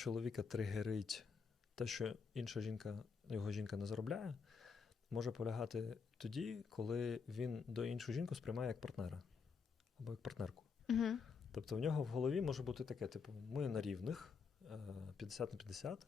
чоловіка тригерить те, що інша жінка, його жінка не заробляє, може полягати тоді, коли він до іншу жінку сприймає як партнера або як партнерку. Угу. Тобто в нього в голові може бути таке: типу, ми на рівних, е, 50 на 50.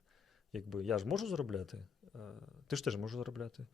Якби я ж можу заробляти, е, ти ж теж можеш заробляти.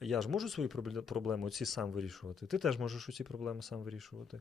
Я ж можу свої проблеми оці сам вирішувати, ти теж можеш оці проблеми сам вирішувати.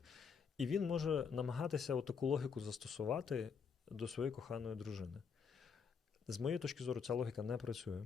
І він може намагатися таку логіку застосувати до своєї коханої дружини. З моєї точки зору, ця логіка не працює.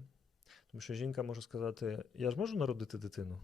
Тому що жінка може сказати: Я ж можу народити дитину?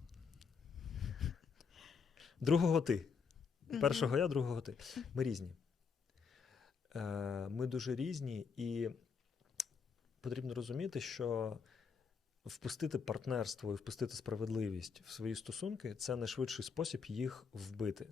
Другого ти. Першого я, другого ти. Ми різні. Е, Ми дуже різні, і потрібно розуміти, що впустити партнерство і впустити справедливість в свої стосунки це найшвидший спосіб їх вбити.